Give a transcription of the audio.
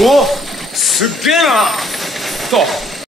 おすっげえな。と。